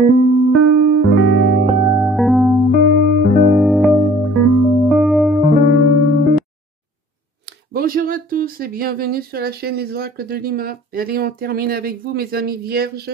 Bonjour à tous et bienvenue sur la chaîne Les Oracles de Lima. Allez, on termine avec vous, mes amis vierges.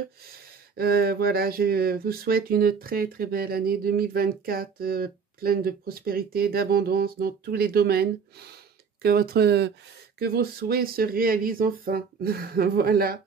Euh, voilà, je vous souhaite une très très belle année 2024, euh, pleine de prospérité, d'abondance dans tous les domaines. Que, vos souhaits se réalisent enfin. voilà.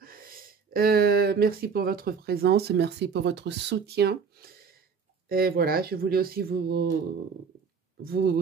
Euh, merci pour votre présence, merci pour votre soutien. Et voilà, je voulais aussi vous,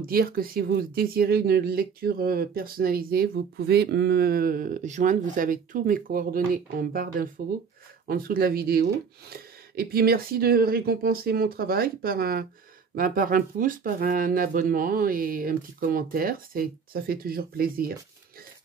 dire que si vous désirez une lecture personnalisée, vous pouvez me joindre. Vous avez tous mes coordonnées en barre d'infos en dessous de la vidéo. Et puis merci de récompenser mon travail par un, ben, par un pouce, par un abonnement et un petit commentaire. Ça fait toujours plaisir.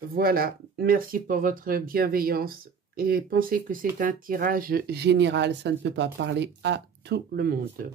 Voilà, merci pour votre bienveillance. Et pensez que c'est un tirage général, ça ne peut pas parler à tout le monde.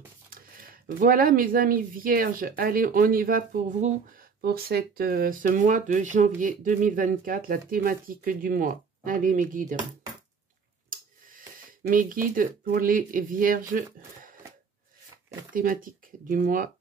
Voilà mes amis vierges, allez on y va pour vous pour euh, ce mois de janvier 2024, la thématique du mois. Allez mes guides mes guides pour les vierges. La thématique du mois.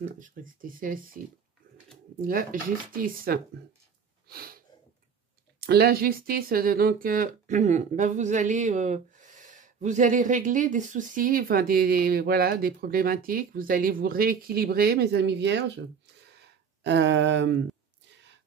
Je crois que c'était celle-ci. La justice. La justice, donc, euh, ben vous allez... Euh, vous allez régler des soucis, des, voilà, des problématiques. Vous allez vous rééquilibrer, mes amis vierges. Euh,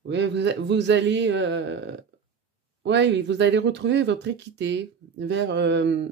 oui, vous, allez oui, vous allez retrouver votre équité. Euh,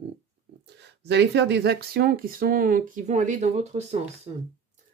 vous allez faire des actions qui vont aller dans votre sens.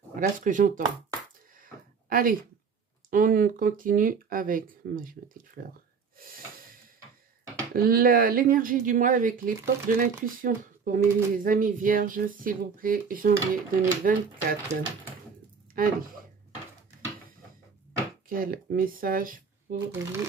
Voilà ce que j'entends. Allez, on continue avec. Moi, fleur. L'énergie du mois avec l'époque de l'intuition pour mes amis vierges, s'il vous plaît, janvier 2024. Allez. Quel message pour vous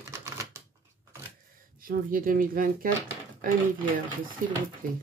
janvier 2024, Amis Vierge, s'il vous plaît?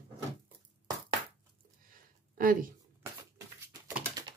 Allez.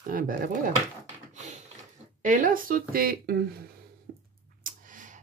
Ah ben voilà. Elle a sauté.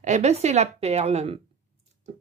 Eh ben c'est la perle.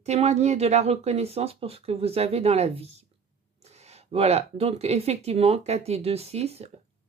Témoignez de la reconnaissance pour ce que vous avez dans la vie. Voilà, donc effectivement, 4 et 2, 6.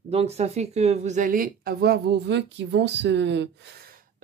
Donc ça fait que vous allez avoir vos voeux qui vont se,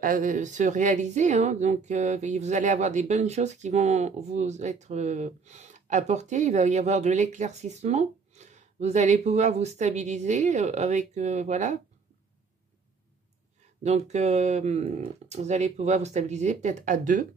se réaliser. Hein. Donc, euh, vous allez avoir des bonnes choses qui vont vous être euh, apportées. Il va y avoir de l'éclaircissement. Vous allez pouvoir vous stabiliser euh, avec, voilà. Donc, vous allez pouvoir vous stabiliser peut-être à deux,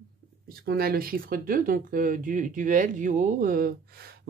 puisqu'on a le chiffre 2, donc du duel, du haut. vous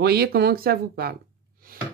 voyez comment ça vous parle.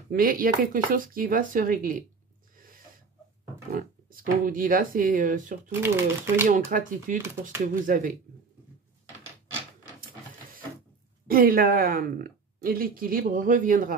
Mais il y a quelque chose qui va se régler. Ce qu'on vous dit là, c'est euh, surtout, euh, soyez en gratitude pour ce que vous avez. Et l'équilibre reviendra.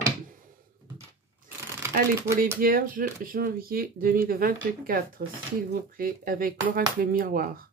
Allez, pour les vierges, janvier 2024, s'il vous plaît, avec l'oracle miroir.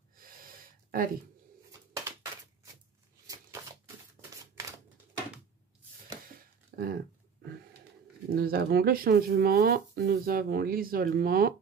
Allez. Nous avons le changement, nous avons l'isolement,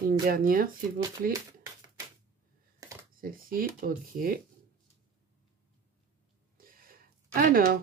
une dernière, s'il vous plaît. Celle-ci, ok. Alors,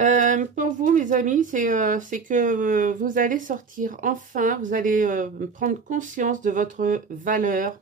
euh, pour vous, mes amis, c'est euh, que euh, vous allez sortir enfin, vous allez prendre conscience de votre valeur,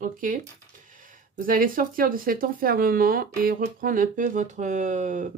ok? Vous allez sortir de cet enfermement et reprendre un peu votre,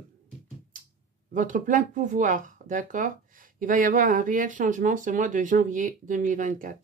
votre plein pouvoir, d'accord? Il va y avoir un réel changement ce mois de janvier 2024.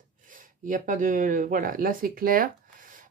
Il n'y a pas de... Voilà, là c'est clair.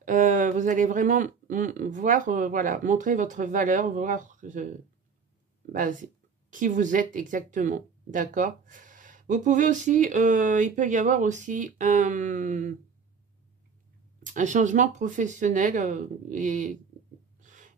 Vous allez vraiment voir, voilà, montrer votre valeur, voir bah, qui vous êtes exactement. D'accord? Vous pouvez aussi, euh, il peut y avoir aussi un, un changement professionnel et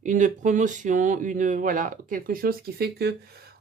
une promotion, une voilà, quelque chose qui fait que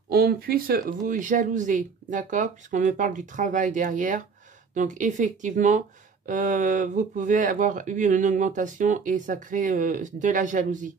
on puisse vous jalouser, d'accord? Puisqu'on me parle du travail derrière. Donc, effectivement, euh, vous pouvez avoir eu une augmentation et ça crée euh, de la jalousie.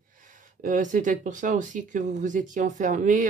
Euh, c'est peut-être pour ça aussi que vous vous étiez enfermé,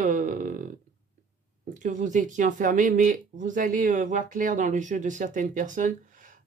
que vous étiez enfermé, mais vous allez voir clair dans le jeu de certaines personnes.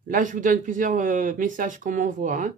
Là, je vous donne plusieurs messages qu'on m'envoie. Hein.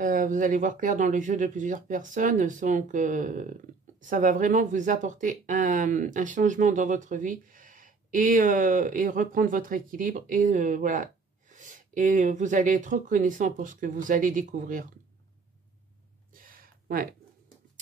Euh, vous allez voir clair dans le jeu de plusieurs personnes. Donc, ça va vraiment vous apporter un, changement dans votre vie et, et, reprendre votre équilibre. Et voilà. Et vous allez être reconnaissant pour ce que vous allez découvrir. Ouais.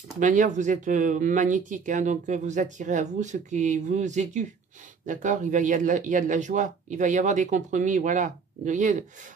De toute manière, vous êtes magnétique, hein, donc vous attirez à vous ce qui vous est dû. D'accord? Il, y a de la, il y a de la joie. Il va y avoir des compromis, voilà.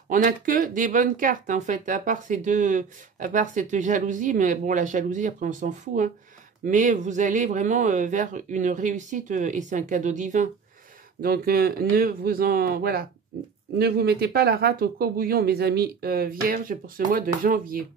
On n'a que des bonnes cartes, en fait, à part ces deux, à part cette jalousie. Mais bon, la jalousie, après, on s'en fout. Hein. Mais vous allez vraiment euh, vers une réussite euh, et c'est un cadeau divin. Donc, euh, ne vous en... Voilà. Ne vous mettez pas la rate au courbouillon, mes amis vierges, pour ce mois de janvier.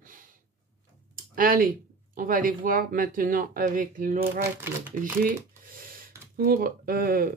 Allez, on va aller voir maintenant avec l'oracle G pour euh,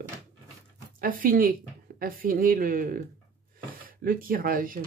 affiner, le, tirage.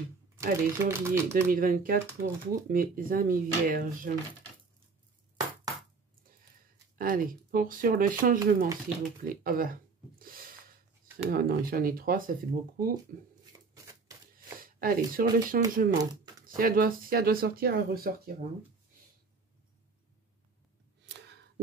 Allez, janvier 2024 pour vous, mes amis vierges. Allez, pour sur le changement, s'il vous plaît. Ah bah. non, j'en ai trois, ça fait beaucoup. Allez, sur le changement. Si elle doit, si elle doit sortir, elle ressortira. Hein.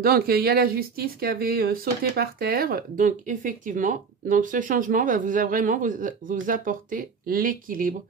Donc, il y a la justice qui avait euh, sauté par terre. Donc, effectivement, donc ce changement va vous vraiment vous, apporter l'équilibre.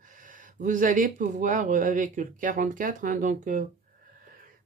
Vous allez pouvoir, euh, avec le 44, hein, donc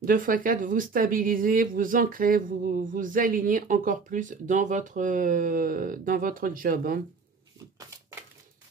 2 x 4, vous stabiliser, vous ancrer, vous, vous aligner encore plus dans votre, euh, dans votre job, hein.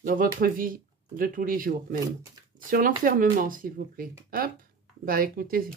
dans votre vie de tous les jours même. Sur l'enfermement, s'il vous plaît. Hop, bah écoutez,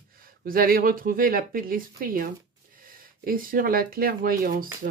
vous allez retrouver la paix de l'esprit, hein et sur la clairvoyance.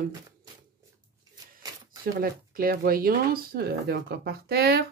Sur la clairvoyance, elle est encore par terre.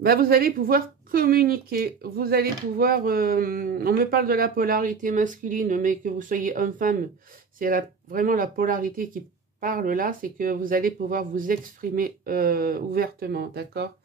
Ben, vous allez pouvoir communiquer. Vous allez pouvoir... Euh, on me parle de la polarité masculine, mais que vous soyez homme-femme, c'est vraiment la polarité qui parle là, c'est que vous allez pouvoir vous exprimer euh, ouvertement, d'accord?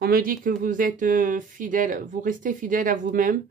On me dit que vous êtes euh, fidèle, vous restez fidèle à vous-même,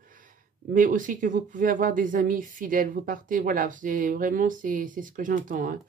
mais aussi que vous pouvez avoir des amis fidèles. Vous partez, voilà, c'est vraiment, c'est ce que j'entends. Hein.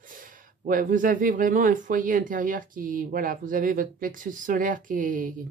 Ouais, vous avez vraiment un foyer intérieur qui, voilà, vous avez votre plexus solaire qui,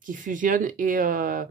qui fusionne et, euh,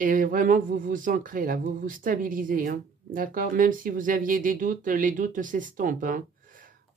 et vraiment vous vous ancrez là, vous vous stabilisez, hein. d'accord? Même si vous aviez des doutes, les doutes s'estompent, hein.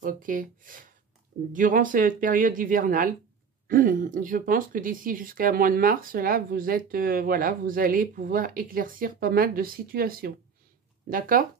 ok Durant cette période hivernale, je pense que d'ici jusqu'à mois de mars, vous êtes, euh, voilà, vous allez pouvoir éclaircir pas mal de situations. D'accord?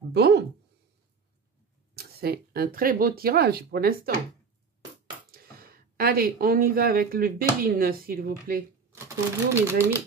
Bon. C'est un très beau tirage pour l'instant. Allez, on y va avec le Béline, s'il vous plaît. Pour vous, mes amis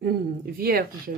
vierges.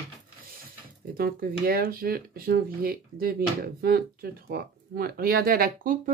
Et donc, vierge, janvier 2023. regardez la coupe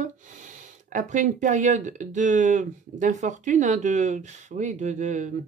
après une période d'infortune, hein, de, oui, de,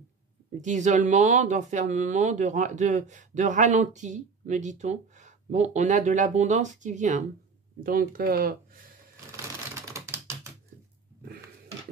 d'isolement, d'enfermement, de, de, de, ralenti, me dit-on. Bon, on a de l'abondance qui vient. Donc, euh,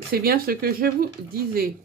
c'est bien ce que je vous disais.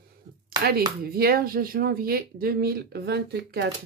Allez, Vierge, janvier 2024.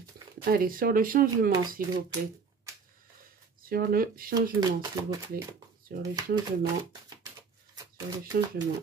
Allez, sur le changement, s'il vous plaît. Sur le changement, s'il vous plaît. Sur le changement le changement.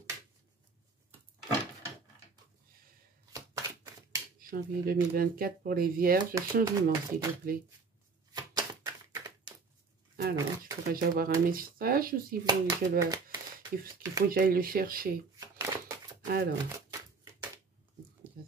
Janvier 2024 pour les vierges. Changement, s'il vous plaît. Alors, je pourrais avoir un message ou si vous, je qu'il faut que j'aille le chercher. Alors,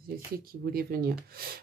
c'est ici qui voulait venir.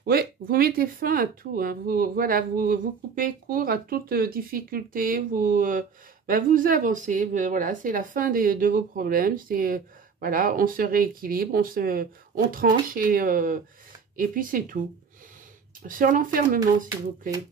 Oui, vous mettez fin à tout. Hein. Vous, voilà, vous, vous coupez court à toute difficulté. Vous, euh, bah, vous avancez. Voilà, c'est la fin de vos problèmes. C'est voilà, on se rééquilibre, on se, tranche et euh, et puis c'est tout. Sur l'enfermement, s'il vous plaît.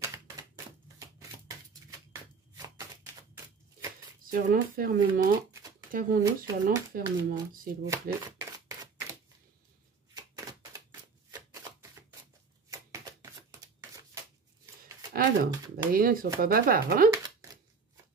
Sur l'enfermement, qu'avons-nous sur l'enfermement, s'il vous plaît? Alors, bah, ils ne sont pas bavards, hein?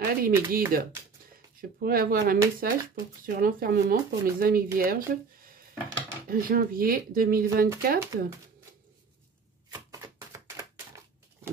Allez, mes guides, je pourrais avoir un message sur l'enfermement pour mes amis vierges. Janvier 2024.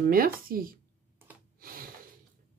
Merci.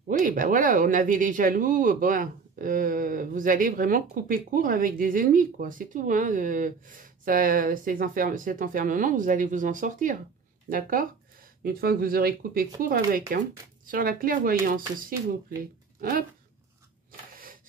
Oui, ben voilà, on avait les jaloux. Bon, euh, vous allez vraiment couper court avec des ennemis, quoi. C'est tout. Hein, euh, cet enfermement, vous allez vous en sortir. D'accord? Une fois que vous aurez coupé court avec. Hein. Sur la clairvoyance, s'il vous plaît. Hop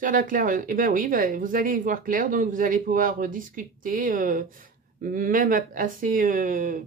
sur la clairvoyance, eh bien oui, ben, vous allez y voir clair, donc vous allez pouvoir discuter, euh, même assez... Euh,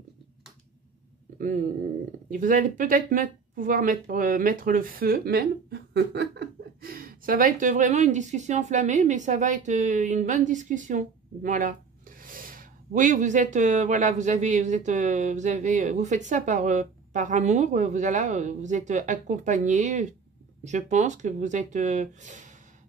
hmm, vous allez peut-être pouvoir mettre, euh, mettre le feu, même. ça va être vraiment une discussion enflammée, mais ça va être une bonne discussion. Voilà. Oui, vous êtes, voilà, vous avez, vous êtes, vous avez, vous faites ça par, par amour. Vous, voilà, vous êtes accompagné. Je pense que vous êtes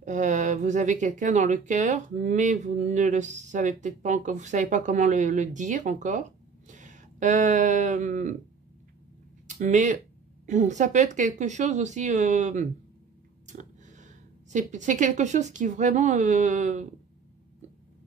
euh, vous avez quelqu'un dans le cœur, mais vous ne le savez peut-être pas encore, vous savez pas comment le, dire encore. Euh, mais ça peut être quelque chose aussi, euh, c'est quelque chose qui vraiment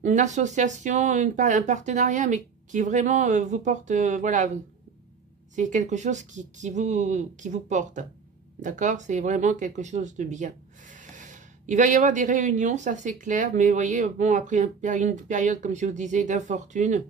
une association, un partenariat, mais qui vraiment vous porte, voilà, c'est quelque chose qui, qui, vous, qui vous porte, d'accord? C'est vraiment quelque chose de bien. Il va y avoir des réunions, ça c'est clair, mais vous voyez, bon, après une période, comme je vous disais, d'infortune,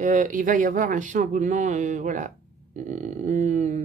euh, il va y avoir un chamboulement, euh, voilà. Hmm.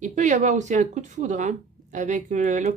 Il peut y avoir aussi un coup de foudre, hein, avec euh,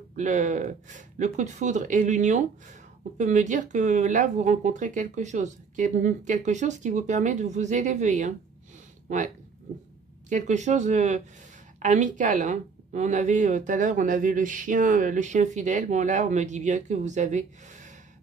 le, coup de foudre et l'union. On peut me dire que là, vous rencontrez quelque chose, quelque chose qui vous permet de vous élever, hein. Ouais, quelque chose amical, hein. On avait euh, tout à l'heure, on avait le chien, euh, le chien fidèle. Bon là, on me dit bien que vous avez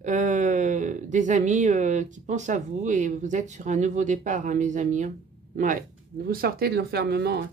euh, des amis qui pensent à vous et vous êtes sur un nouveau départ, hein, mes amis. Hein. Ouais, vous sortez de l'enfermement. Hein.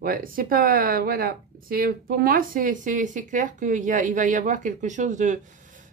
Ouais, c'est pas voilà. Pour moi, c'est clair qu'il va y avoir quelque chose de,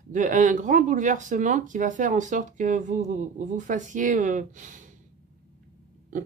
de un grand bouleversement qui va faire en sorte que vous vous, fassiez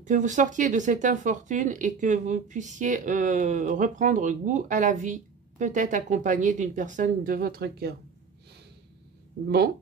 que vous sortiez de cette infortune et que vous puissiez euh, reprendre goût à la vie, peut-être accompagné d'une personne de votre cœur. Bon,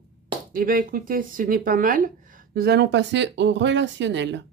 et eh bien écoutez, ce n'est pas mal. Nous allons passer au relationnel.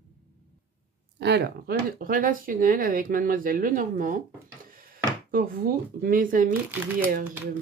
Alors, relationnel avec Mademoiselle Lenormand. Pour vous, mes amis vierges.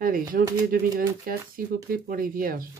Allez, janvier 2024, s'il vous plaît, pour les vierges.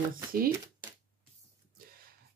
Merci.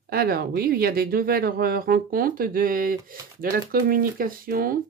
Alors, oui, il y a des nouvelles rencontres, de, de la communication.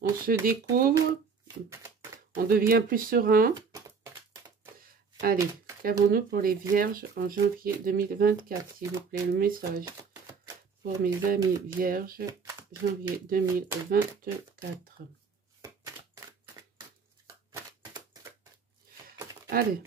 On se découvre. On devient plus serein. Allez, qu'avons-nous pour les vierges en janvier 2024, s'il vous plaît, le message pour mes amis vierges, janvier 2024. Allez,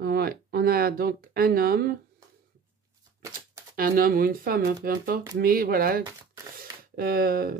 On a donc un homme, un homme ou une femme, hein, peu importe, mais voilà, euh,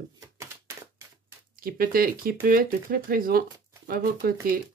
qui, peut être, qui peut être très présent à vos côtés.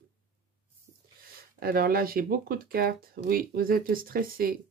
Alors là, j'ai beaucoup de cartes. Oui, vous êtes stressé.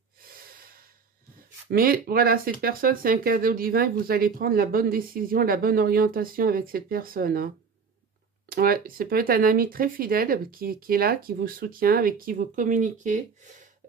Mais voilà, cette personne, c'est un cadeau divin. Vous allez prendre la bonne décision, la bonne orientation avec cette personne. Hein. Ouais, ça peut être un ami très fidèle qui, est là, qui vous soutient, avec qui vous communiquez.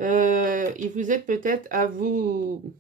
Euh, il vous aide peut-être à vous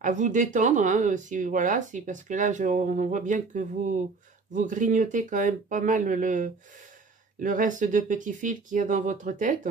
à vous détendre, hein, si, voilà, si, parce que là, on voit bien que vous, vous grignotez quand même pas mal le, le reste de petits fils qu'il y a dans votre tête.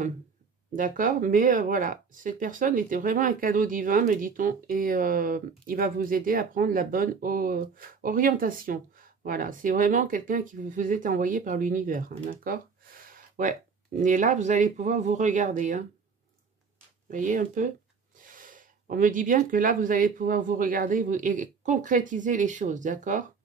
D'accord? Mais euh, voilà, cette personne était vraiment un cadeau divin, me dit-on, et euh, il va vous aider à prendre la bonne orientation. Voilà, c'est vraiment quelqu'un qui vous est envoyé par l'univers, hein, d'accord? Ouais, mais là, vous allez pouvoir vous regarder. Hein. Voyez un peu? On me dit bien que là, vous allez pouvoir vous regarder et concrétiser les choses, d'accord?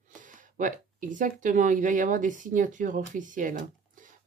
Ouais, exactement. Il va y avoir des signatures officielles. Hein.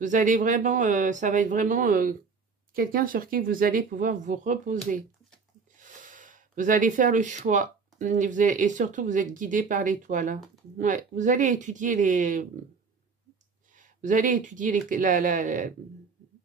Vous allez vraiment, euh, ça va être vraiment euh, quelqu'un sur qui vous allez pouvoir vous reposer. Vous allez faire le choix et, surtout, vous êtes guidé par l'étoile. Hein. Ouais, vous allez étudier les... Vous allez étudier la,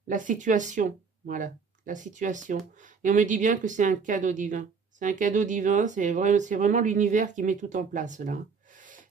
la, situation. Voilà, la situation. Et on me dit bien que c'est un cadeau divin. C'est un cadeau divin, c'est vraiment, vraiment l'univers qui met tout en place là.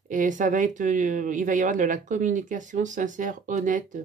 Et ça va être, euh, il va y avoir de la communication sincère, honnête,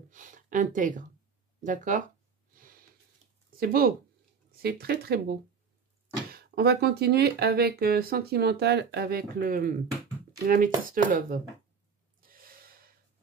intègre. D'accord? C'est beau. C'est très très beau. On va continuer avec euh, Sentimental, avec le, l'améthyste Love.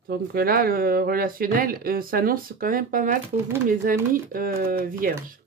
Donc là, le relationnel euh, s'annonce quand même pas mal pour vous, mes amis euh, vierges.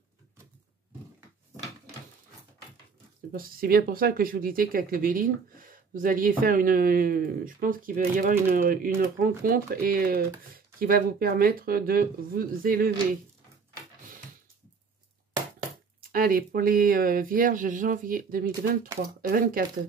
C'est bien pour ça que je vous disais qu'avec le Béline, vous alliez faire une... Je pense qu'il va y avoir une, rencontre et euh, qui va vous permettre de vous élever. Allez, pour les vierges, janvier 2023, 24.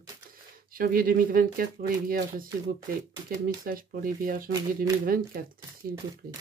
Janvier 2024 pour les vierges, s'il vous plaît. Quel message pour les vierges janvier 2024, s'il vous plaît?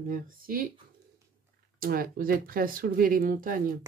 Merci. Vous êtes prêts à soulever les montagnes?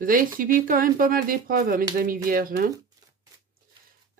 Vous avez subi quand même pas mal d'épreuves, mes amis vierges. Hein?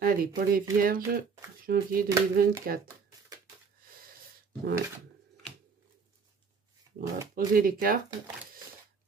Allez, pour les vierges, janvier 2024. Ouais. On va poser les cartes.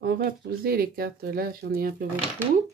On va poser les cartes. Là, j'en ai un peu beaucoup.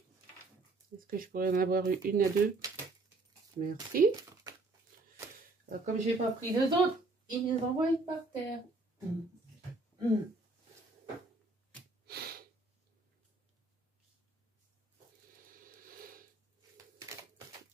Est-ce que je pourrais en avoir une à deux? Merci. Euh, comme je n'ai pas pris les autres, ils les envoient par terre.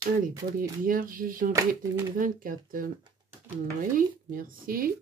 Allez, pour les vierges, janvier 2024. Oui, merci.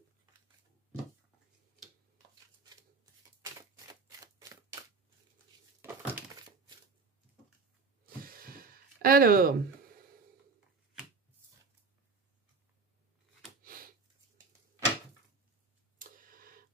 Alors,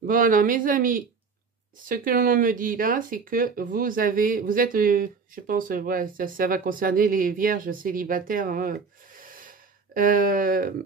voilà, mes amis, ce que l'on me dit là, c'est que vous avez, vous êtes, euh, je pense, euh, ça, va concerner les vierges célibataires. Hein. Euh,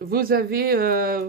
vous avez,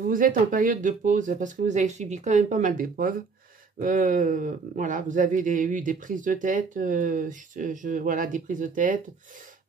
vous êtes en période de pause parce que vous avez subi quand même pas mal d'épreuves. Euh, voilà, vous avez eu des prises de tête, euh, voilà, des prises de tête.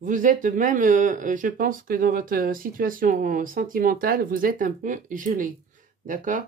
Vous êtes même, euh, je pense que dans votre situation sentimentale, vous êtes un peu gelé, d'accord?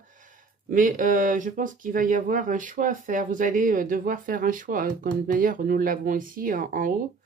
Mais je pense qu'il va y avoir un choix à faire. Vous allez devoir faire un choix. Comme manière, nous l'avons ici en, haut.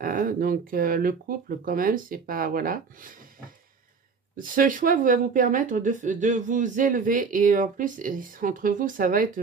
Hein. donc le couple, quand même, c'est pas voilà. Ce choix va vous permettre de, vous élever et en plus, entre vous, ça va être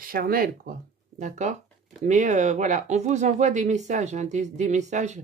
charnel, quoi. D'accord? Mais euh, voilà, on vous envoie des messages, hein, des, messages.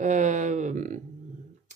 Euh,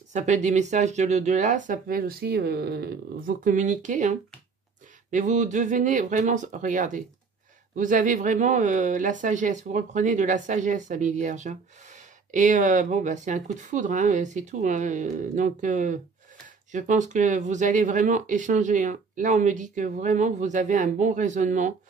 ça peut être des messages de l'au-delà, ça peut être aussi euh, vous communiquer. Hein. Mais vous devenez vraiment, regardez, vous avez vraiment la sagesse, vous reprenez de la sagesse, amis vierges. Hein. Et bon, bah, c'est un coup de foudre, c'est tout. Donc, je pense que vous allez vraiment échanger. Hein. Là, on me dit que vraiment, vous avez un bon raisonnement.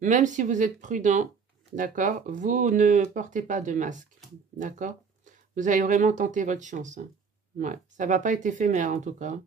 Même si vous êtes prudent, d'accord, vous ne portez pas de masque, d'accord? Vous allez vraiment tenter votre chance. Hein. Ouais, ça va pas être éphémère en tout cas.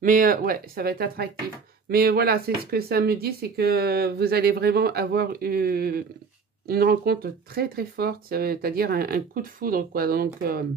Mais euh, ouais, ça va être attractif. Mais voilà, c'est ce que ça me dit, c'est que vous allez vraiment avoir une rencontre très très forte, c'est-à-dire un, coup de foudre, quoi. Donc, euh,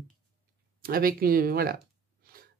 avec une, voilà,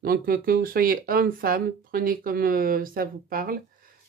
donc, euh, que vous soyez homme, femme, prenez comme euh, ça vous parle.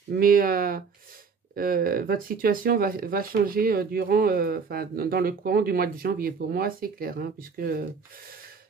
Mais euh, votre situation va, changer durant, dans le courant du mois de janvier. Pour moi, c'est clair, hein, puisque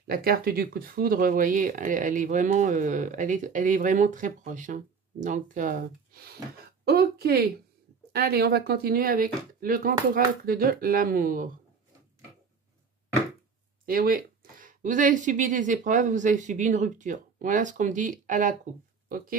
la carte du coup de foudre, vous voyez, elle, est, vraiment, elle, est, elle est vraiment très proche. Hein. Donc, ok. Allez, on va continuer avec le grand oracle de l'amour. Et eh oui, vous avez subi des épreuves, vous avez subi une rupture. Voilà ce qu'on me dit à la coupe. Ok?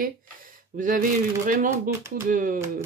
Vous avez eu vraiment beaucoup de,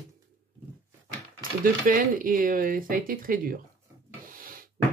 de peine et euh, ça a été très dur.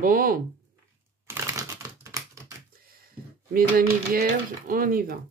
Bon. Mes amis vierges, on y va.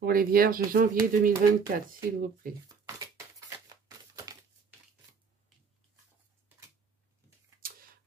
Pour les vierges, janvier 2024, s'il vous plaît.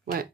Ouais.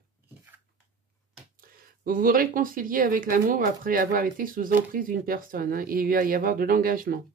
Vous vous réconciliez avec l'amour après avoir été sous emprise d'une personne. Hein, et il va y avoir de l'engagement.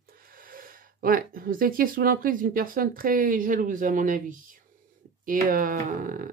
Ouais, vous étiez sous l'emprise d'une personne très jalouse, à mon avis. Et euh,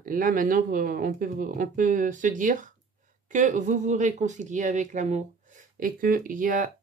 là, maintenant, on peut, on peut se dire que vous vous réconciliez avec l'amour et qu'il y a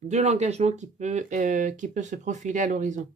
de l'engagement qui, peut, euh, qui peut se profiler à l'horizon.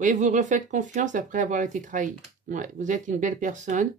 Vous vous refaites confiance après avoir été trahi. Ouais, vous êtes une belle personne.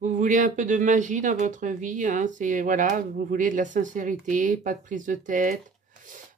Vous voulez un peu de magie dans votre vie, hein, c'est voilà, vous voulez de la sincérité, pas de prise de tête,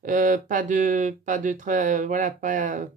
euh, pas de, pas de, voilà, pas,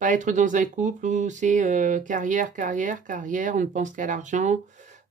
pas être dans un couple où c'est euh, carrière, carrière, carrière, on ne pense qu'à l'argent.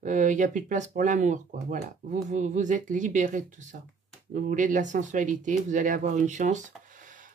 il n'y a plus de place pour l'amour, quoi. Voilà, vous, vous, vous êtes libéré de tout ça. Vous voulez de la sensualité, vous allez avoir une chance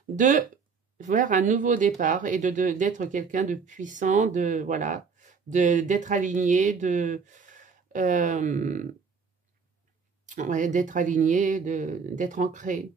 de faire un nouveau départ et de d'être quelqu'un de puissant, de voilà, d'être aligné, de euh, ouais, d'être aligné, d'être ancré.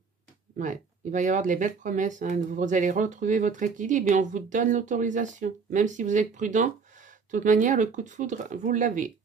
Ouais, il va y avoir de belles promesses. Hein. Vous allez retrouver votre équilibre et on vous donne l'autorisation, même si vous êtes prudent. De toute manière, le coup de foudre, vous l'avez.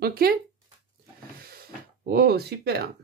Ok? Oh, super.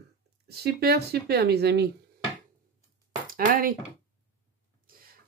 Super, super, mes amis. Allez.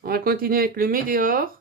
On va continuer avec le météore.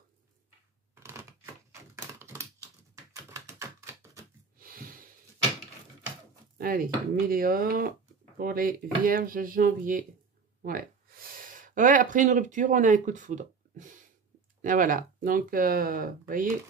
Allez, météore pour les vierges janvier. Ouais. Ouais, après une rupture, on a un coup de foudre. Et voilà. Donc, euh, vous voyez,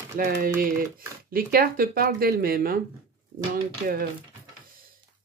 les, cartes parlent d'elles-mêmes. Hein. Donc, euh,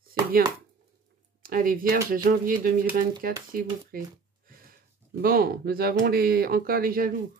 c'est bien. Allez, Vierge, janvier 2024, s'il vous plaît. Bon, nous avons encore les jaloux.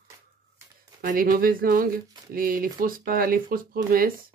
les mauvaises langues, les, fausses, pas, les fausses promesses.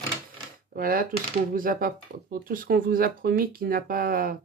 Voilà, tout ce qu'on vous a pas, tout ce qu'on vous a promis qui n'a pas,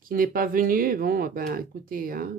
qui n'est pas venu. Bon, ben, écoutez, hein,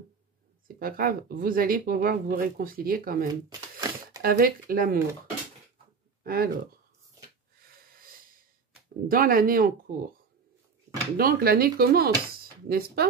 c'est pas grave. Vous allez pouvoir vous réconcilier quand même avec l'amour. Alors, dans l'année en cours. Donc, l'année commence, n'est-ce pas?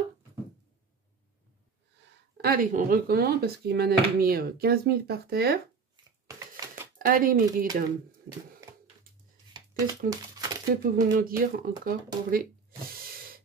Allez, on recommence parce qu'il m'en avait mis 15 euh, 000 par terre. Allez, mes guides. Qu'est-ce que pouvons-nous dire encore pour les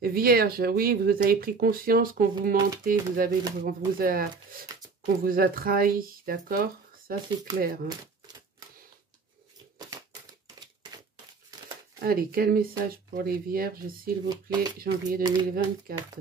vierges? Oui, vous avez pris conscience qu'on vous mentait, vous avez, qu'on vous a, qu'on vous a trahi, d'accord? Ça, c'est clair. Hein. Allez, quel message pour les vierges, s'il vous plaît, janvier 2024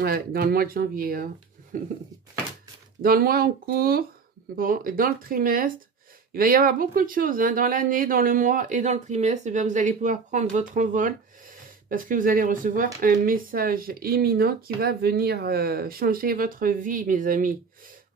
Ouais, dans le mois de janvier. Hein. dans le mois en cours, bon, et dans le trimestre, il va y avoir beaucoup de choses hein, dans l'année, dans le mois et dans le trimestre. Eh vous allez pouvoir prendre votre envol parce que vous allez recevoir un message imminent qui va venir euh, changer votre vie, mes amis.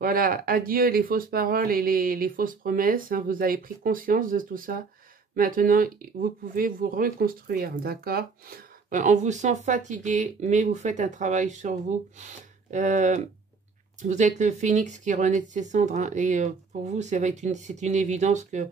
Voilà, adieu les fausses paroles et les, fausses promesses. Hein. vous avez pris conscience de tout ça. Maintenant, vous pouvez vous reconstruire, d'accord? Euh, On vous sent fatigué, mais vous faites un travail sur vous. Euh, vous êtes le phénix qui renaît de ses cendres. Hein, et euh, pour vous, c'est une, évidence que,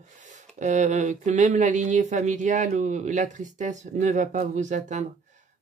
que même la lignée familiale ou la tristesse ne va pas vous atteindre.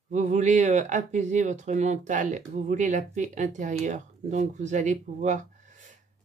Vous voulez apaiser votre mental, vous voulez la paix intérieure. Donc, vous allez pouvoir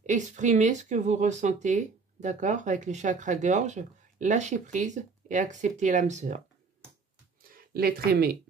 exprimer ce que vous ressentez, d'accord, avec le chakra gorge, lâcher prise et accepter l'âme sœur. L'être aimé.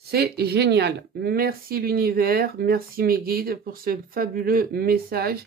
C'est génial. Merci l'univers, merci mes guides pour ce fabuleux message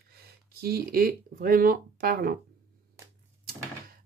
qui est vraiment parlant.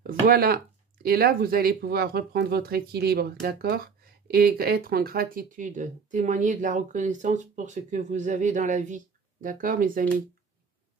Voilà. Et là, vous allez pouvoir reprendre votre équilibre, d'accord? Et être en gratitude, témoigner de la reconnaissance pour ce que vous avez dans la vie. D'accord, mes amis?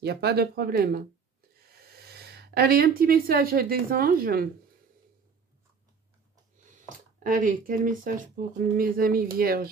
Il n'y a pas de problème. Allez, un petit message des anges. Allez, quel message pour mes amis vierges?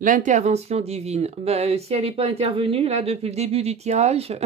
L'intervention divine. Ben, si elle n'est pas intervenue, là, depuis le début du tirage,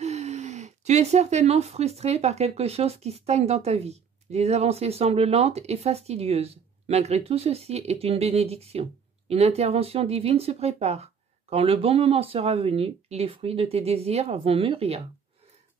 tu es certainement frustré par quelque chose qui stagne dans ta vie. Les avancées semblent lentes et fastidieuses. Malgré tout ceci est une bénédiction. Une intervention divine se prépare. Quand le bon moment sera venu, les fruits de tes désirs vont mûrir.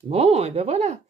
Bon, et ben voilà.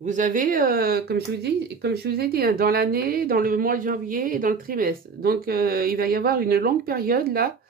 Vous avez, euh, comme, je vous dis, comme je vous ai dit, hein, dans l'année, dans le mois de janvier et dans le trimestre. Donc, euh, il va y avoir une longue période là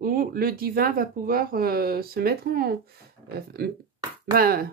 où le divin va pouvoir euh, se mettre en... ben,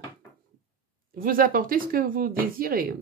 vous apporter ce que vous désirez.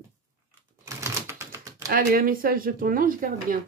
Allez, un message de ton ange gardien.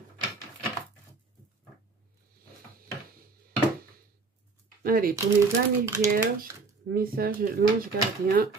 Allez, pour mes amis vierges, message l'ange gardien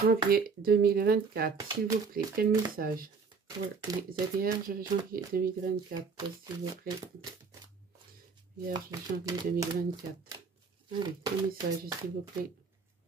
janvier 2024, s'il vous plaît. Quel message pour les vierges janvier 2024, s'il vous plaît. Vierge janvier 2024. Allez, un message, s'il vous plaît.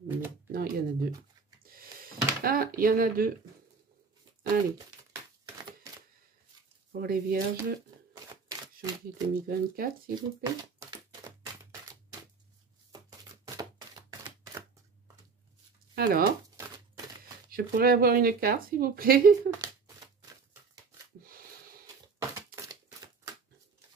Non, il y en a deux. Ah, il y en a deux. Allez. Pour les vierges, janvier 2024, s'il vous plaît. Alors, je pourrais avoir une carte, s'il vous plaît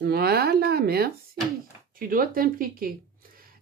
Voilà, merci. Tu dois t'impliquer.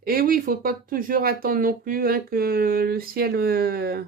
Et oui, il ne faut pas toujours attendre non plus hein, que le ciel euh,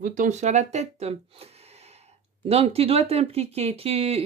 vous tombe sur la tête. Donc, tu dois t'impliquer.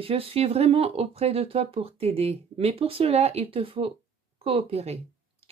Je suis vraiment auprès de toi pour t'aider. Mais pour cela, il te faut coopérer.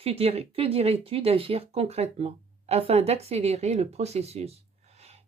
Que dirais-tu d'agir concrètement? Afin d'accélérer le processus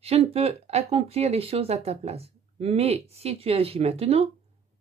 Je ne peux accomplir les choses à ta place. Mais si tu agis maintenant,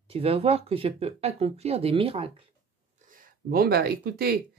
tu vas voir que je peux accomplir des miracles. Bon, bah écoutez,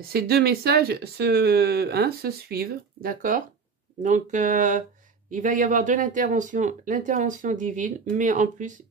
ces deux messages se, hein, suivent, d'accord? Donc, euh, il va y avoir de l'intervention, l'intervention divine, mais en plus,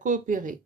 coopérer.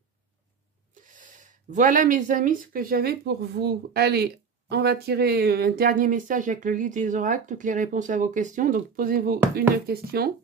Voilà, mes amis, ce que j'avais pour vous. Allez, on va tirer euh, un dernier message avec le livre des oracles, toutes les réponses à vos questions. Donc, posez-vous une question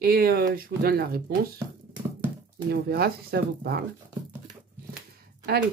et euh, je vous donne la réponse. Et on verra si ça vous parle. Allez,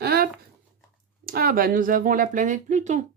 hop. Ah, bah, nous avons la planète Pluton.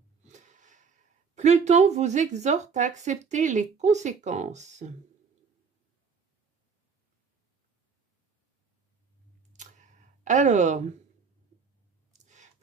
Pluton vous exhorte à accepter les conséquences. Alors,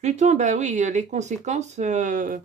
Pluton, bah oui, les conséquences. Euh,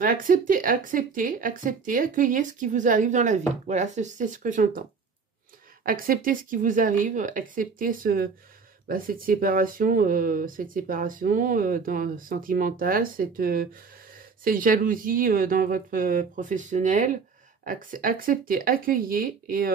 accepter, accepter, accepter, accueillir ce qui vous arrive dans la vie. Voilà, c'est ce que j'entends. Accepter ce qui vous arrive, accepter ce, bah, cette séparation, euh, cette séparation euh, dans, sentimentale, cette, jalousie dans votre professionnel. accepter, accueillir et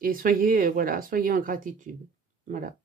et soyez, euh, voilà, soyez en gratitude. Voilà.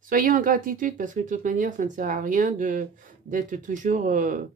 Soyez en gratitude parce que de toute manière, ça ne sert à rien d'être toujours euh,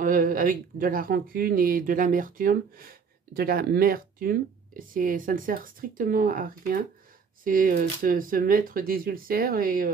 euh, avec de la rancune et de l'amertume. De l'amertume, ça ne sert strictement à rien. C'est se, mettre des ulcères et,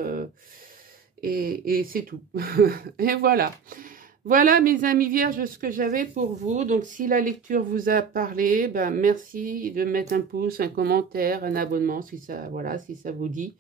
et, et c'est tout. et voilà. Voilà mes amis vierges ce que j'avais pour vous. Donc si la lecture vous a parlé, ben, merci de mettre un pouce, un commentaire, un abonnement si ça, voilà, si ça vous dit.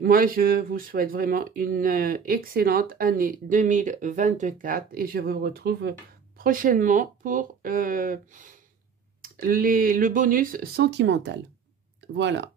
Moi, je vous souhaite vraiment une euh, excellente année 2024 et je vous retrouve prochainement pour euh, les, le bonus sentimental. Voilà.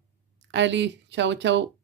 Allez, ciao, ciao.